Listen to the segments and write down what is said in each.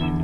ขอ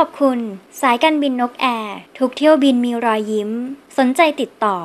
ขอบคุณ สายการบินนกแอร์ ทุกเที่ยวบินมีรอยยิ้ม สนใจติดต่อ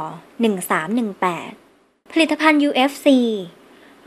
1318 ผลิตภัณฑ์ UFC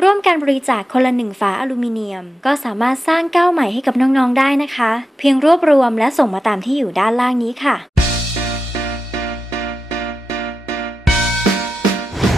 ร่วมการบริจาคคนละหนึ่งฝาอลูมิเนียม ก็สามารถสร้างก้าวใหม่ให้กับน้องๆได้นะคะ เพียงรวบรวมและส่งมาตามที่อยู่ด้านล่างนี้ค่ะ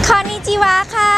คอนนิจิวะค่ะ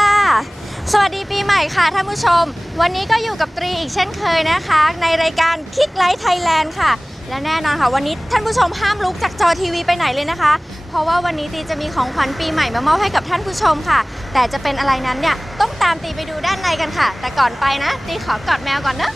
สวัสดีปีใหม่ค่ะท่านผู้ชม วันนี้ก็อยู่กับตรีอีกเช่นเคยนะคะ ในรายการคิกไลท์ไทยแลนด์ค่ะ และแน่นอนค่ะวันนี้ท่านผู้ชมห้ามลุกจากจอทีวีไปไหนเลยนะคะ เพราะว่าวันนี้ตีจะมีของขวัญปีใหม่มามอบให้กับท่านผู้ชมค่ะ แต่จะเป็นอะไรนั้นเนี่ยต้องตามตีไปดูด้านในกันค่ะ แต่ก่อนไปนะ ตีขอกอดแมวก่อนเนะ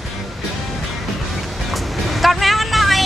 กอดแมวกันหน่อย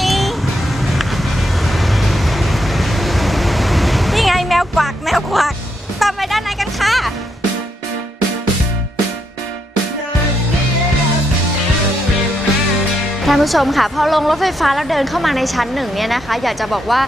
นี่ไงแมวกวักแมวกวัก ท่านผู้ชมค่ะ พอลงรถไฟฟ้าแล้วเดินเข้ามาในชั้นหนึ่งเนี่ยนะคะ อยากจะบอกว่า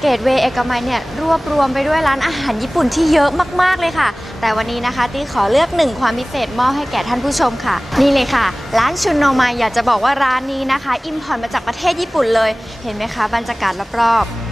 เกตเวย์เอกมัยเนี่ยรวบรวมไปด้วยร้านอาหารญี่ปุ่นที่เยอะมากๆเลยค่ะ แต่วันนี้นะคะตีขอเลือกหนึ่งความพิเศษมอบให้แก่ท่านผู้ชมค่ะ นี่เลยค่ะ ร้านชุนโนมายอยากจะบอกว่าร้านนี้นะคะ อิมพอร์ตมาจากประเทศญี่ปุ่นเลย เห็นไหมคะบรรยากาศรอบๆ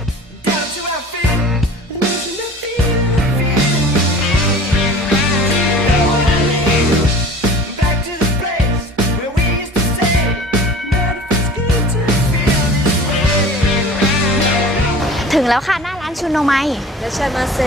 งแล้วค่ะหน้าร้านชุนโนไมเดี๋เชิญมาเซ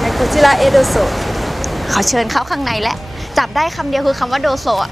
ในคุจิระเอโดโซขอเชิญเขาข้างในและ จับได้คำเดียวคือคำว่าโดโซะ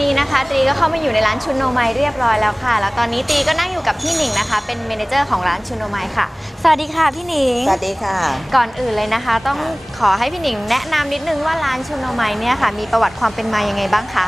นนี้นะคะตรีก็เข้ามาอยู่ในร้านชุนโนไมเรียบร้อยแล้วค่ะ แล้วตอนนี้ตรีก็นั่งอยู่กับพี่หนิงนะคะ เป็นเมเนเจอร์ของร้านชุนโนไมค่ะ สวัสดีค่ะพี่หนิง สวัสดีค่ะ ก่อนอื่นเลยนะคะ ต้องขอให้พี่หนิงแนะนำนิดนึงว่าร้านชุนโนไมเนี่ยค่ะ มีประวัติความเป็นมายังไงบ้างคะ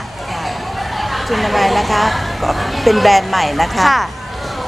จุนนาไมนะคะก็เป็นแบรนด์ใหม่นะคะค่ะ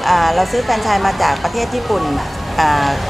อ่าเราซื้อแฟรนไชส์มาจากประเทศญี่ปุ่น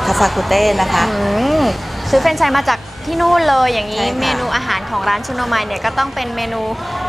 คาซาคุเต้นะคะ อืมซื้อแฟรนไชส์มาจาก ที่นู่นเลยอย่างนี้ ใช่ค่ะ เมนูอาหารของร้านชุนโนไมเนี่ยก็ต้องเป็นเมนู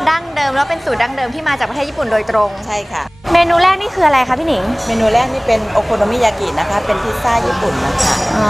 ดั้งเดิมแล้วเป็นสูตรดั้งเดิมที่มาจากประเทศญี่ปุ่นโดยตรง ใช่ค่ะ เมนูแรกนี่คืออะไรคะพี่หนิง เมนูแรกนี่เป็นโอโคโนมิยากินะคะ เป็นพิซซ่าญี่ปุ่นนะคะ อ๋อ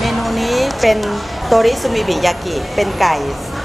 เมนูนี้เป็นโตริซูมิบิยากิ เป็นไก่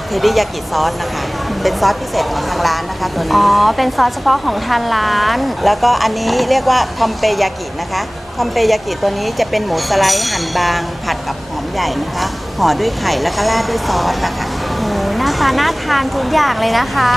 เทริยากิซอสนะคะ เป็นซอสพิเศษของทางร้านนะคะตัวอ๋อนี้เป็นซอสเฉพาะของทางร้าน แล้วก็อันนี้เรียกว่าทอมเปยากินะคะ ทอมเปยากิตัวนี้จะเป็นหมูสไลด์หั่นบาง ผัดกับหอมใหญ่นะคะห่อด้วยไข่แล้วก็ราดด้วยซอสนะคะโอ้โหหน้าตาน่าทานทุกอย่างเลยนะคะ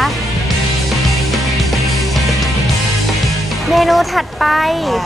เมนูถัดไป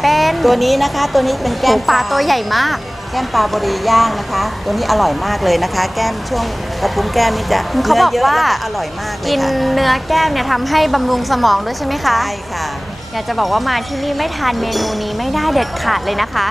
เป็นตัวนี้นะคะ ตัวนี้เป็นหแก้มูมป่าตัวใหญ่มาก แก้มปลาบรีย่างนะคะ ตัวนี้อร่อยมากเลยนะคะ แก้มช่วงกระพุ้งแก้มนี่จะเขาบอกนื้เยะว่าแล้วอร่อยมากเลยกินค่ะเนื้อแก้มเนี่ยทำให้บำรุงสมองด้วยใช่ไหมคะใช่ค่ะ อยากจะบอกว่ามาที่นี่ไม่ทานเมนูนี้ไม่ได้เด็ดขาดเลยนะคะ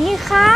นี่ค่ะ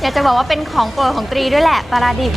อยากจะบอกว่าเป็นของโปรดของตรีด้วยแหละปลาราดิบ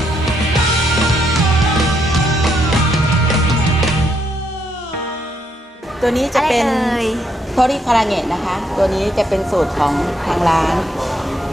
ตัวนี้จะเป็นอะไรเอ่ยโทริคาราเงะนะคะ ตัวนี้จะเป็นสูตรของทางร้าน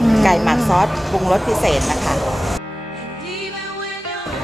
อืมไก่หมักซอสปรุงรสพิเศษนะคะ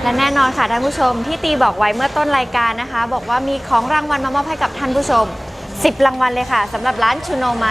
และแน่นอนค่ะท่านผู้ชมที่ตีบอกไว้เมื่อต้นรายการนะคะ บอกว่ามีของรางวัลมามอบให้กับท่านผู้ชม 10 รางวัลเลยค่ะสำหรับร้านชูโนไม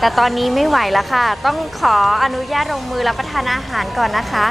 แต่ตอนนี้ไม่ไหวแล้วค่ะ ต้องขออนุญาตลงมือรับประทานอาหารก่อนนะคะ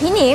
พี่หนิง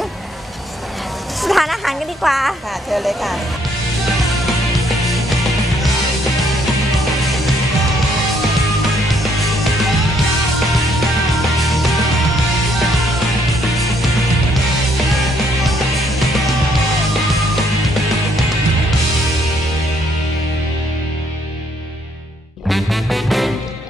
ทานอาหารกันดีกว่า ค่ะเชิญเลยค่ะ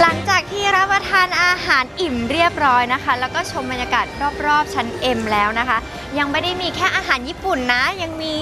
หลังจากที่รับประทานอาหารอิ่มเรียบร้อยนะคะ แล้วก็ชมบรรยากาศรอบๆ ชั้น M แล้วนะคะ ยังไม่ได้มีแค่อาหารญี่ปุ่นนะ ยังมี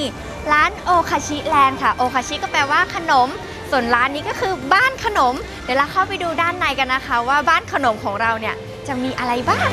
ร้านโอคาชิแลนด์ค่ะ โอคาชิก็แปลว่าขนม ส่วนร้านนี้ก็คือบ้านขนม เดี๋ยวเราเข้าไปดูด้านในกันนะคะ ว่าบ้านขนมของเราเนี่ยจะมีอะไรบ้าง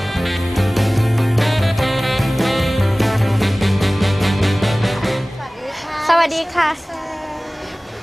สวัสดีค่ะ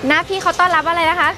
หน้าพี่เขาต้อนรับอะไรนะคะ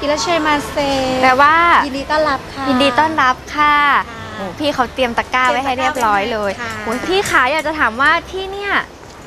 อิราเชมาเซแปลว่ายินดีต้อนรับค่ะ ยินดีต้อนรับค่ะค่ะโอ้ พี่เขาเตรียมตะกร้าไว้ให้เรียบร้อยเลยค่ะโอ้ยพี่ขาอยากจะถามว่าที่เนี่ย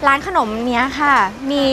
ร้านขนมเนี้ยค่ะ มี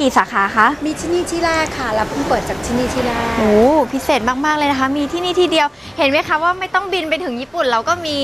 กี่สาขาคะ มีที่นี่ที่แรกค่ะเราเพิ่งเปิดจากที่นี่ที่แรกโอ้พิเศษมากๆเลยนะคะ มีที่นี่ที่เดียว เห็นไหมคะว่าไม่ต้องบินไปถึงญี่ปุ่น เราก็มี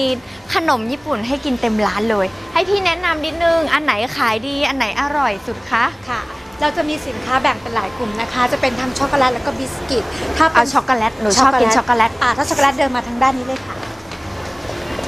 ขนมญี่ปุ่นให้กินเต็มร้านเลย ให้พี่แนะนำนิดนึง อันไหนขายดี อันไหนอร่อยสุดคะ ค่ะเราจะมีสินค้าแบ่งเป็นหลายกลุ่มนะคะ จะเป็นทั้งช็อกโกแลตแล้วก็บิสกิต ถ้าเป็เอานช็อกโกแลตหนูชอบกินช็อกโกแลตอ่าถ้าช็อกโกแลตเดินมาทางด้านนี้เลยค่ะ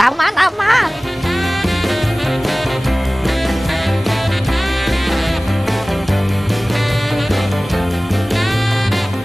ตามมาตามมา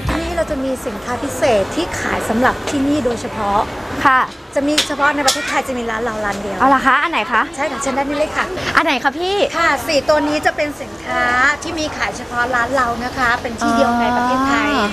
ที่นี่เราจะมีสินค้าพิเศษที่ขายสำหรับที่นี่โดยเฉพาะ ค่ะ จะมีเฉพาะในประเทศไทยจะมีร้านเราร้านเดียวเอาละคะ อันไหนคะ ใช่ค่ะเช่นด้านนี้เลยค่ะ อันไหนคะพี่ ค่ะสี่ตัวนี้จะเป็นสินค้าที่มีขายเฉพาะร้านเรานะคะ เป็นที่เดียวในประเทศไทยอ๋อ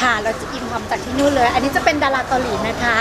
ค่ะ เราจะอินพอมจากที่นู่นเลย อันนี้จะเป็นดาราเกาหลีนะคะ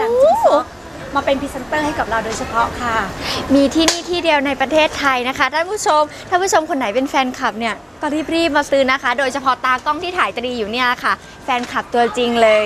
จากจิงซอก มาเป็นพรีเซนเตอร์ให้กับเราโดยเฉพาะค่ะ มีที่นี่ที่เดียวในประเทศไทยนะคะท่านผู้ชมท่านผู้ชมคนไหนเป็นแฟนคลับเนี่ยก็รีบๆมาซื้อนะคะ โดยเฉพาะตากล้องที่ถ่ายตรีอยู่เนี่ยค่ะ แฟนคลับตัวจริงเลย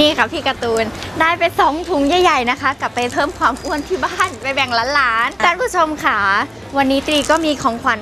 นี่ค่ะพี่การ์ตูนได้ไปสองถุงใหญ่ๆนะคะ กลับไปเพิ่มความอ้วนที่บ้านไปแบ่งหลานๆท่านผู้ชมค่ะวันนี้ตรีก็มีของขวัญ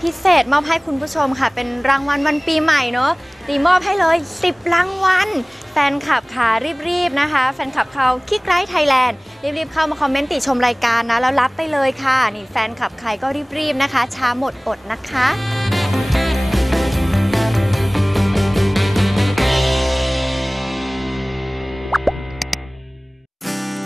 พิเศษมอบให้คุณผู้ชมค่ะ เป็นรางวัลวันปีใหม่เนอะตีมอบให้เลย 10 รางวัลแฟนคลับค่ะรีบๆนะคะ แฟนคลับเขาคิกไลท์ไทยแลนด์รีบๆเข้ามาคอมเมนต์ติชมรายการนะ แล้วรับไปเลยค่ะ นี่แฟนคลับใครก็รีบๆนะคะช้าหมดอดนะคะ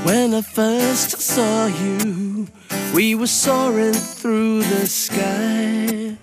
When I first saw you, we were soaring through the sky.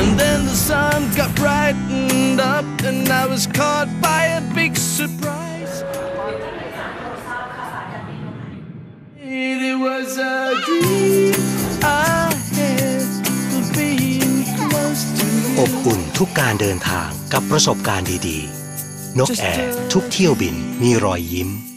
And then the sun got brightened up, and I was caught by a big surprise. It was a dream I had of being close to you. อบอุ่นทุกการเดินทางกับประสบการณ์ดีๆ นกแอร์ทุกเที่ยวบินมีรอยยิ้ม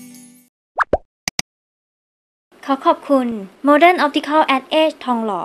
ขอขอบคุณ Modern Optical at Edge ทองหล่อ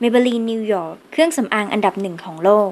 Maybelline New York เครื่องสำอางอันดับหนึ่งของโลก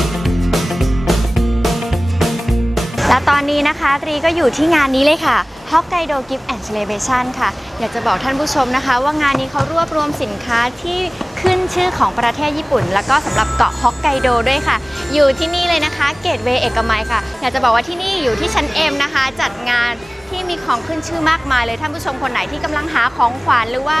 และตอนนี้นะคะตรีก็อยู่ที่งานนี้เลยค่ะ Hokkaido Gift and Celebration ค่ะ อยากจะบอกท่านผู้ชมนะคะ ว่างานนี้เขารวบรวมสินค้าที่ขึ้นชื่อของประเทศญี่ปุ่น แล้วก็สำหรับเกาะฮอกไกโดด้วยค่ะ อยู่ที่นี่เลยนะคะ เกตเวย์เอกมัยค่ะ อยากจะบอกว่าที่นี่อยู่ที่ชั้น M นะคะ จัดงานที่มีของขึ้นชื่อมากมายเลยท่านผู้ชมคนไหนที่กำลังหาของขวัญหรือว่า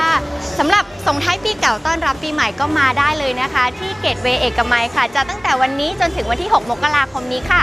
สำหรับส่งท้ายปีเก่าต้อนรับปีใหม่ก็มาได้เลยนะคะ ที่เกตเวย์เอกมัยค่ะ จะตั้งแต่วันนี้จนถึงวันที่ 6 มกราคมนี้ค่ะ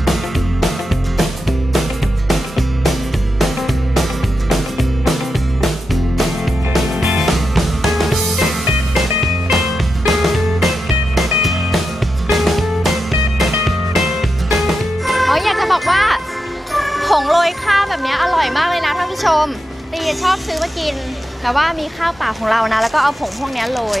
ร่อยมากเลยนะท่านผู้ชมตีชอบซื้อมากิน แต่ว่ามีข้าวป่าของเรานะ แล้วก็เอาผงพวกนี้โรย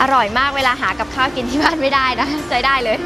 อร่อยมากเวลาหากับข้าวกินที่บ้านไม่ได้นะ ใจได้เลย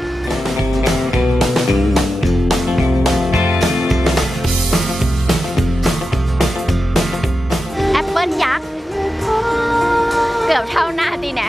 แอปเปิลยักษ์ เกือบเท่าหน้าตีแน่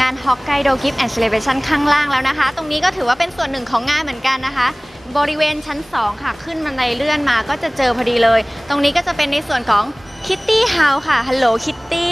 งาน Hokkaido Gift and Celebration ข้างล่างแล้วนะคะ ตรงนี้ก็ถือว่าเป็นส่วนหนึ่งของงานเหมือนกันนะคะ บริเวณชั้น 2 ค่ะ ขึ้นบันไดเลื่อนมาก็จะเจอพอดีเลย ตรงนี้ก็จะเป็นในส่วนของ Kitty House ค่ะ Hello Kitty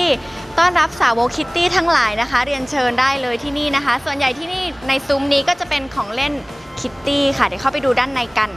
ต้อนรับสาวกคิตตี้ทั้งหลายนะคะ เรียนเชิญได้เลยที่นี่นะคะ ส่วนใหญ่ที่นี่ในซุ้มนี้ก็จะเป็นของเล่นคิตตี้ค่ะ เดี๋ยวเข้าไปดูด้านในกัน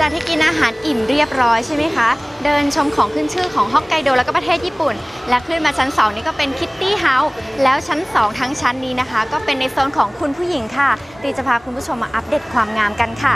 จากที่กินอาหารอิ่มเรียบร้อยใช่ไหมคะ เดินชมของขึ้นชื่อของฮอกไกโดแล้วก็ประเทศญี่ปุ่น และขึ้นมาชั้น 2 นี่ก็เป็นคิตตี้เฮาส์แล้วชั้น 2 ทั้งชั้นนี้นะคะ ก็เป็นในโซนของคุณผู้หญิงค่ะ ตีจะพาคุณผู้ชมมาอัปเดตความงามกันค่ะ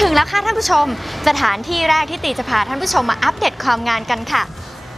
ถึงแล้วค่ะท่านผู้ชม สถานที่แรกที่ตีจะพาท่านผู้ชมมาอัปเดตความงานกันค่ะ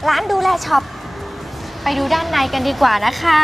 ร้านดูแลช็อปไปดูด้านในกันดีกว่านะคะ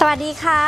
สวัสดีค่ะ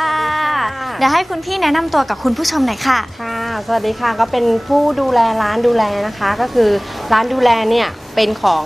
เดี๋ยวให้คุณพี่แนะนำตัวกับคุณผู้ชมหน่อยค่ะ ค่ะ สวัสดีค่ะก็เป็นผู้ดูแลร้านดูแลนะคะ ก็คือร้านดูแลเนี่ยเป็นของ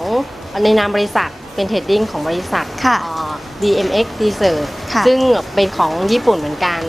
ในนามบริษัทเป็นเทรดดิ้งของบริษัทค่ะเอ่อ DMX Desert ค่ะ ซึ่งเป็นของญี่ปุ่นเหมือนกัน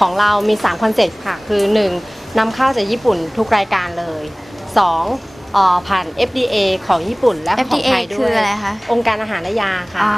ของเรามี 3 คอนเซ็ปต์ค่ะ คือ 1นำเข้าจากญี่ปุ่นทุกรายการเลย2เอ่อผ่าน FDA ของญี่ปุ่นและของ FDA ไทยด้วยคืออะไรคะองค์การอาหารและยาค่ะอ๋อ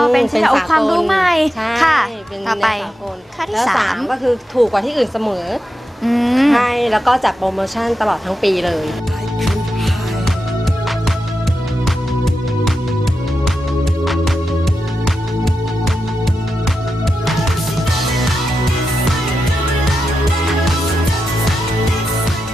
มเป็นสิ่งที่เอาความรู้ใหม่ใช่ค่ะเป็นต่อไปแนวสากลข้อที่แล้วสามสามก็คือถูกกว่าที่อื่นเสมออืม ใช่แล้วก็จัดโปรโมชั่นตลอดทั้งปีเลย I could hide.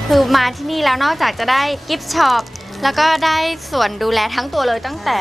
คือมาที่นี่ แล้วนอกจากจะได้กิฟต์ช็อปแล้วก็ได้ส่วนดูแลทั้งตัวเลยตั้งแต่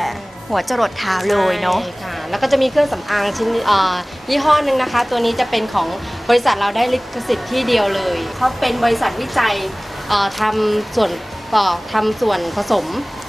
หัวจรดเท้าเลยเนาะ ใช่ค่ะ แล้วก็จะมีเครื่องสำอางชิ้นเอ่อยี่ห้อหนึ่งนะคะ ตัวนี้จะเป็นของบริษัทเราได้ลิขสิทธิ์ที่เดียวเลยเขาเป็นบริษัทวิจัยเอ่อทำส่วนต่อทำส่วนผสม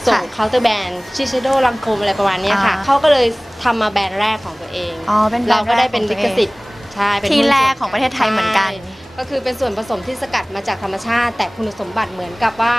ส่งค่ะเคาน์เตอร์แบรนด์ชิเชโดลังโคมอะไรประมาณเนี้ยค่ะอ่า เขาก็เลยทำมาแบรนด์แรกของตัวเอง อ๋อเป็นแบรนด์เราก็ได้เป็นแรกของตัวเองลิขสิทธิ์ใช่เป็นที่หุ้นส่วนแรกของประเทศไทยเหมือนกัน ใช่ ก็คือเป็นส่วนผสมที่สกัดมาจากธรรมชาติ แต่คุณสมบัติเหมือนกับว่า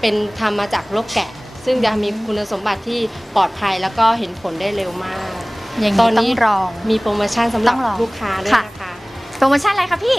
เป็นทำมาจากโรคแกะ ซึ่งจะมีคุณสมบัติที่ปลอดภัยแล้วก็เห็นผลได้เร็วมากอย่างตอนี้นต้อนี้งลองมีโปรโมชั่นสำหรับต้องลองลูกค้าด้วยค่ะนะคะโปรโมชั่นอะไรคะพี่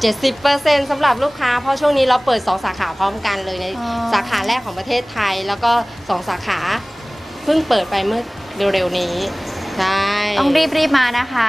เจ็ดสิบเปอร์เซ็นต์สำหรับลูกค้า เพราะช่วงนี้เราเปิด 2 สาขาพร้อมกันเลยในอ๋อสาขาแรกของประเทศไทย แล้วก็ 2 สาขาเพิ่งเปิดไปเมื่อเร็วๆนี้ ใช่ ต้องรีบรีบๆมานะคะ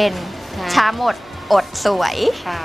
70%ช้าหมด อดสวย ค่ะ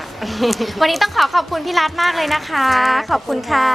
วันนี้ต้องขอขอบคุณพี่รัฐมากเลยนะคะ ขอบคุณค่ะ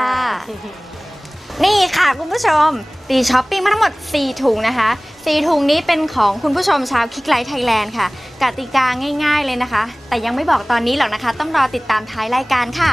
นี่ค่ะคุณผู้ชม ตีช้อปปิ้งมาทั้งหมด 4 ถุงนะคะ 4 ถุงนี้เป็นของคุณผู้ชมชาวคลิกไลท์ไทยแลนด์ค่ะ กติกาง่ายๆเลยนะคะ แต่ยังไม่บอกตอนนี้หรอกนะคะ ต้องรอติดตามท้ายรายการค่ะ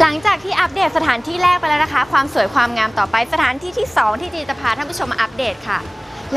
หลังจากที่อัปเดตสถานที่แรกไปแล้วนะคะ ความสวยความงามต่อไปสถานที่ที่ 2 ที่จีจะพาท่านผู้ชมมาอัปเดตค่ะ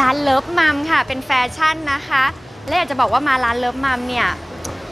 ร้านเลิฟมัมค่ะ เป็นแฟชั่นนะคะ และอยากจะบอกว่ามาร้านเลิฟมัมเนี่ย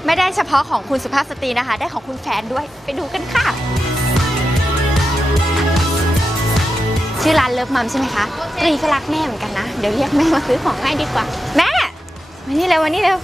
ไม่ได้เฉพาะของคุณสุภาพสตรีนะคะ ได้ของคุณแฟนด้วยไปดูกันค่ะ ชื่อร้านเลิฟมัมใช่ไหมคะตรีก็รักแม่เหมือนกันนะ เดี๋ยวเรียกแม่มาซื้อของให้ดีกว่า แม่มานี่เร็ววันนี้เร็ว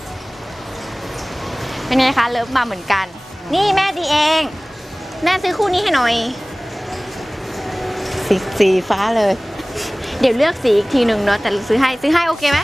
เป็นไงคะเลิฟมัมเหมือนกัน นี่แม่ดีเอง แม่ซื้อคู่นี้ให้หน่อย สีสีฟ้าเลย เดี๋ยวเลือกสีอีกทีหนึ่งเนาะแต่ซื้อให้ซื้อให้โอเคไหม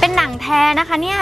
เป็นหนังแท้นะคะเนี่ย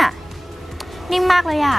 นิ่มมากเลยอะ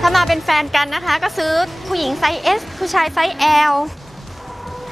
ถ้ามาเป็นแฟนกันนะคะ ก็ซื้อผู้หญิงไซส์ S ผู้ชายไซส์ L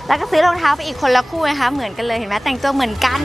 แล้วก็ซื้อรองเท้าไปอีกคนละคู่นะคะ เหมือนกันเลยเห็นไหมแต่งตัวเหมือนกัน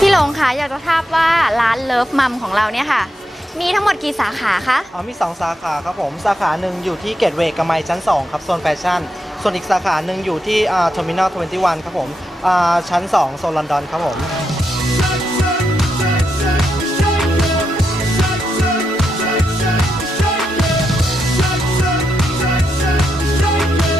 พี่หลงค่ะอยากจะทราบว่าร้านเลิฟมัมของเราเนี่ยค่ะ มีทั้งหมดกี่สาขาคะ อ๋อมี 2 สาขาครับผม สาขาหนึ่งอยู่ที่เกตเวย์กมัยชั้น 2 ครับโซนแฟชั่น ส่วนอีกสาขาหนึ่งอยู่ที่อ่าเทอร์มินอล21ครับผมอ่าชั้น 2 โซนลอนดอนครับผม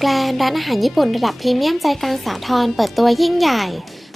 แกลนร้านอาหารญี่ปุ่นระดับพรีเมียมใจกลางสาทรเปิดตัวยิ่งใหญ่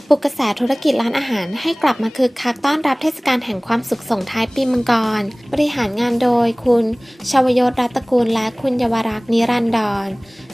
ปลุกกระแสธุรกิจร้านอาหารให้กลับมาคึกคักต้อนรับเทศกาลแห่งความสุขส่งท้ายปีมังกร บริหารงานโดยคุณชาวยศรัตกูลและคุณเยาวรักษ์นิรันดร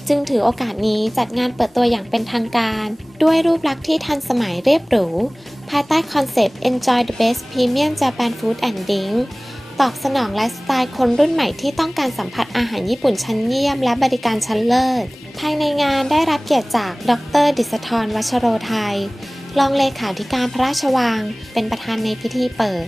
จึงถือโอกาสนี้จัดงานเปิดตัวอย่างเป็นทางการ ด้วยรูปลักษณ์ที่ทันสมัยเรียบหรู ภายใต้คอนเซปต์ Enjoy the best premium Japan food and drink ตอบสนองไลฟ์สไตล์คนรุ่นใหม่ที่ต้องการสัมผัสอาหารญี่ปุ่นชั้นเยี่ยมและบริการชั้นเลิศ ภายในงานได้รับเกียรติจาก ดร ดิษฐรวัชโรไทย รองเลขาธิการพระราชวัง เป็นประธานในพิธีเปิด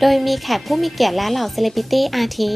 โดยมีแขกผู้มีเกียรติและเหล่าเซเลบริตี้อาทิ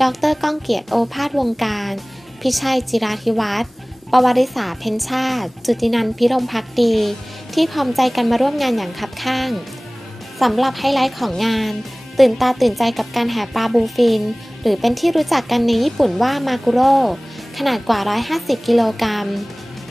ดรก้องเกียรติโอภาสวงการ พิชัยจิราธิวัฒน์ปวาริษาเพ็ญชาติ จุตินันพิรมพักดี ที่พร้อมใจกันมาร่วมงานอย่างคับข้างสำหรับไฮไลท์ของงาน ตื่นตาตื่นใจกับการแห่ปลาบูฟิน หรือเป็นที่รู้จักกันในญี่ปุ่นว่ามากุโร่ขนาดกว่า 150 กิโลกรัม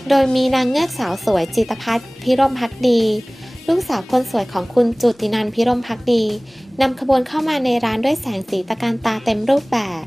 โดยมีนางเงือกสาวสวยจิตรพัฒน์พิรมพักดี ลูกสาวคนสวยของคุณจุตินันพิรมพักดีนำขบวนเข้ามาในร้านด้วยแสงสีตะการตาเต็มรูปแบบ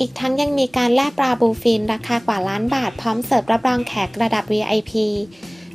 อีกทั้งยังมีการแลกปลาบูฟินราคากว่าล้านบาทพร้อมเสิร์ฟรับรองแขกระดับ VIP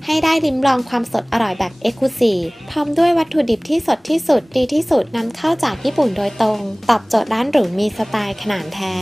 ให้ได้ลิ้มลองความสดอร่อยแบบเอ็กซ์คูซีฟพร้อมด้วยวัตถุดิบที่สดที่สุดดีที่สุดนำเข้าจากญี่ปุ่นโดยตรง ตอบโจทย์ร้านหรูมีสไตล์ขนาดแท้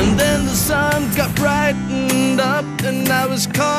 And then the sun got brightened up and I was caught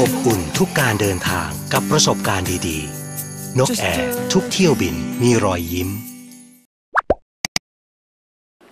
อบอุ่นทุกการเดินทางกับประสบการณ์ดีๆ นกแอร์ทุกเที่ยวบินมีรอยยิ้ม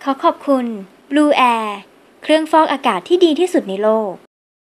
ขอขอบคุณ Blue Air เครื่องฟอกอากาศที่ดีที่สุดในโลก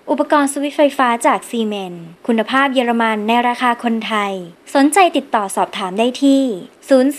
อุปกรณ์สวิตไฟฟ้าจากซีเมนคุณภาพเยอรมันในราคาคนไทย สนใจติดต่อสอบถามได้ที่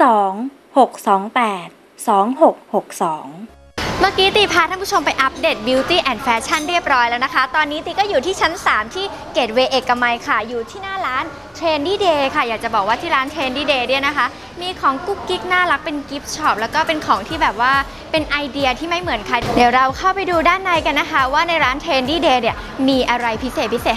02 628 2662 เมื่อกี้ตีพาท่านผู้ชมไปอัปเดต Beauty and Fashion เรียบร้อยแล้วนะคะ ตอนนี้ตีก็อยู่ที่ชั้น 3 ที่เกตเวย์เอกมัยค่ะ อยู่ที่หน้าร้าน Trendy Day ค่ะ อยากจะบอกว่าที่ร้าน Trendy Day เนี่ยนะคะ มีของกุ๊กกิ๊กน่ารักเป็นกิฟต์ช็อป แล้วก็เป็นของที่แบบว่าเป็นไอเดียที่ไม่เหมือนใคร เดี๋ยวเราเข้าไปดูด้านในกันนะคะ ว่าในร้าน Trendy Day เนี่ยมีอะไรพิเศษพิเศษ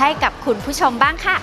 ให้กับคุณผู้ชมบ้างค่ะ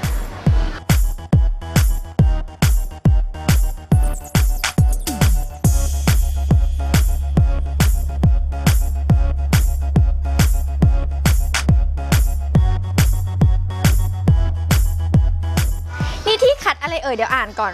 อ่านก่อน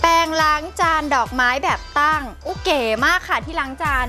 แปรงล้างจานดอกไม้แบบตั้งอู้เก๋มากค่ะที่ล้างจาน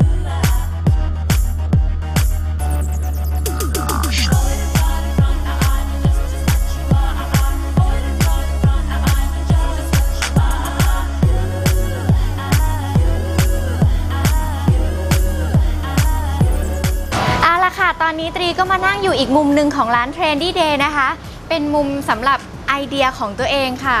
อยู่อีกมุมหนึ่งของร้าน Trendy Day นะคะ เป็นมุมสำหรับไอเดียของตัวเองค่ะ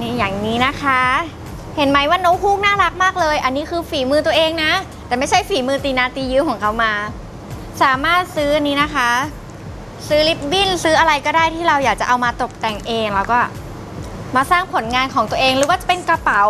นี่อย่างนี้นะคะ เห็นไหมว่านกฮูกน่ารักมากเลย อันนี้คือฝีมือตัวเองนะ แต่ไม่ใช่ฝีมือตีนาตียืมของเขามา สามารถซื้ออันนี้นะคะ ซื้อลิปบิ้นซื้ออะไรก็ได้ที่เราอยากจะเอามาตกแต่งเองแล้วก็มาสร้างผลงานของตัวเองหรือว่าจะเป็นกระเป๋า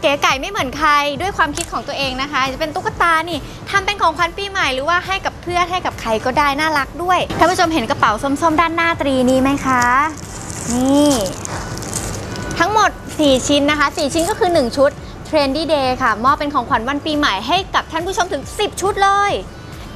เก๋ไก่ไม่เหมือนใครด้วยความคิดของตัวเองนะคะ จะเป็นตุ๊กตานี่ ทำเป็นของขวัญปีใหม่หรือว่าให้กับเพื่อนให้กับใครก็ได้น่ารักด้วยท่านผู้ชมเห็นกระเป๋าส้มๆ ด้านหน้าตรีนี้ไหมคะ นี่ ทั้งหมด 4 ชิ้นนะคะ 4 ชิ้นก็คือ 1 ชุด Trendy Day ค่ะ มอบเป็นของขวัญวันปีใหม่ให้กับท่านผู้ชมถึง 10 ชุดเลย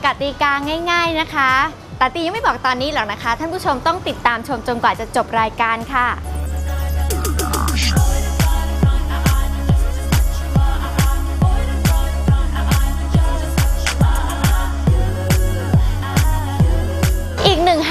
กติกาง่าย ๆนะคะแต่ตียังไม่บอกตอนนี้หรอกนะคะ ท่านผู้ชมต้องติดตามชมจนกว่าจะจบรายการค่ะ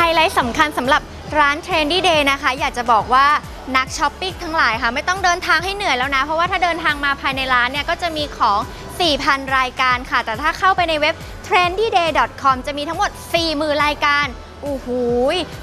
ไฮไลท์สำคัญสำหรับร้าน Trendy Day นะคะ อยากจะบอกว่านักช้อปปิ้งทั้งหลายค่ะ ไม่ต้องเดินทางให้เหนื่อยแล้วนะ เพราะว่าถ้าเดินทางมาภายในร้านเนี่ยก็จะมีของ 4,000 รายการค่ะ แต่ถ้าเข้าไปในเว็บ trendyday.com จะมีทั้งหมด 40,000 รายการโอ้โห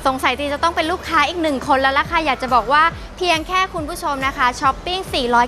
สงสัยตีจะต้องเป็นลูกค้าอีกหนึ่งคนแล้วล่ะค่ะ อยากจะบอกว่าเพียงแค่คุณผู้ชมนะคะช้อปปิ้ง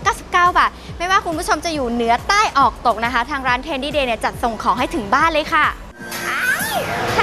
499 บาท ไม่ว่าคุณผู้ชมจะอยู่เหนือใต้ออกตกนะคะ ทางร้าน Trendy Day เนี่ยจัดส่งของให้ถึงบ้านเลยค่ะ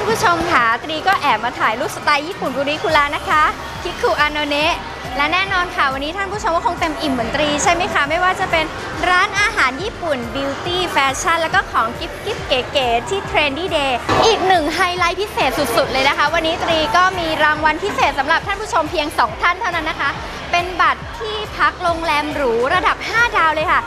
านผู้ชมค่ะตรีก็แอบมาถ่ายรูปสไตล์ญี่ปุ่นบุริคุระนะคะคิคุอาโนเนะและแน่นอนค่ะ วันนี้ท่านผู้ชมก็คงเต็มอิ่มเหมือนตรีใช่ไหมคะ ไม่ว่าจะเป็นร้านอาหารญี่ปุ่นบิวตี้แฟชั่นแล้วก็ของกิฟต์กิฟเก๋ๆที่ Trendy Day อีกหนึ่งไฮไลท์พิเศษสุดๆเลยนะคะ วันนี้ตรีก็มีรางวัลพิเศษสำหรับท่านผู้ชมเพียง 2 ท่านเท่านั้นนะคะ เป็นบัตรที่พักโรงแรมหรูระดับ 5 ดาวเลยค่ะ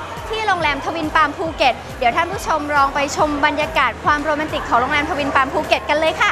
ที่โรงแรมทวินปาล์มภูเก็ต เดี๋ยวท่านผู้ชมลองไปชมบรรยากาศความโรแมนติกของโรงแรมทวินปาล์มภูเก็ตกันเลยค่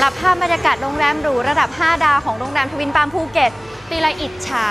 หรับภาพบรรยากาศโรงแรมหรูระดับ 5 ดาวของโรงแรมทวินปาล์มภูเก็ตตีละอิจฉา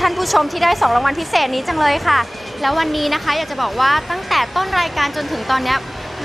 ท่านผู้ชมที่ได้ 2 รางวัลพิเศษนี้จังเลยค่ะ แล้ววันนี้นะคะอยากจะบอกว่าตั้งแต่ต้นรายการจนถึงตอนนี้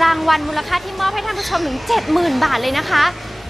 รางวัลมูลค่าที่มอบให้ท่านผู้ชมถึง 70,000 บาทเลยนะคะ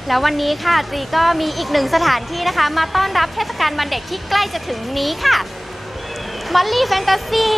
แล้ววันนี้ค่ะตรีก็มีอีกหนึ่งสถานที่นะคะ มาต้อนรับเทศกาลวันเด็กที่ใกล้จะถึงนี้ค่ะมอลลี่แฟนตาซี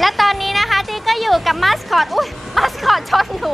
และตอนนี้นะคะตีก็อยู่กับมาสคอตอุ้ยมาสคอตชนหนู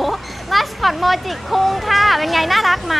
มาสคอตโมจิคุงค่ะ เป็นไงน่ารักไหม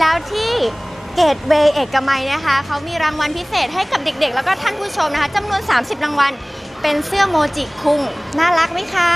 แล้วที่เกตเวย์เอกมัยนะคะ เขามีรางวัลพิเศษให้กับเด็กๆ แล้วก็ท่านผู้ชมนะคะจำนวน 30 รางวัล เป็นเสื้อโมจิคุง น่ารักไหมคะ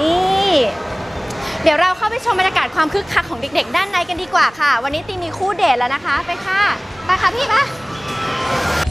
นี่ เดี๋ยวเราเข้าไปชมบรรยากาศความคึกคักของเด็กๆ ด้านในกันดีกว่าค่ะ วันนี้ตีมีคู่เดทแล้วนะคะ ไปค่ะ ไปค่ะพี่ปะ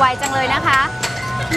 ไวจังเลยนะคะ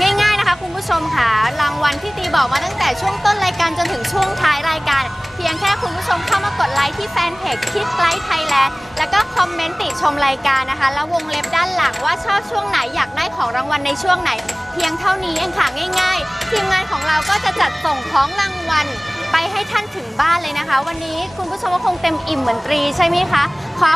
ง่ายๆนะคะคุณผู้ชมค่ะ รางวัลที่ตีบอกมาตั้งแต่ช่วงต้นรายการจนถึงช่วงท้ายรายการ เพียงแค่คุณผู้ชมเข้ามากดไลค์ที่แฟนเพจคิดไลค์ไทยแลนด์แล้วก็คอมเมนต์ติชมรายการนะคะ แล้ววงเล็บด้านหลังว่าชอบช่วงไหนอยากได้ของรางวัลในช่วงไหน เพียงเท่านี้เองค่ะง่าย ๆ ทีมงานของเราก็จะจัดส่งของรางวัลไปให้ท่านถึงบ้านเลยนะคะ วันนี้คุณผู้ชมก็คงเต็มอิ่มเหมือนตรีใช่ไหมคะ ขอ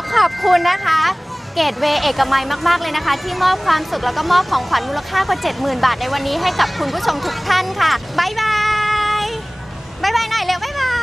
ขอบคุณนะคะ เกตเวย์เอกมัยมากๆเลยนะคะ ที่มอบความสุขแล้วก็มอบของขวัญมูลค่ากว่า 70,000 บาทในวันนี้ให้กับคุณผู้ชมทุกท่านค่ะ บ๊ายบาย บ๊ายบายหน่อยเร็วบ๊ายบาย